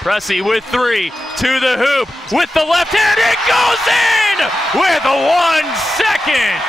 Pressey with three to the hoop with the left hand. It goes in with one second.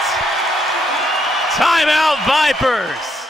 Timeout Vipers.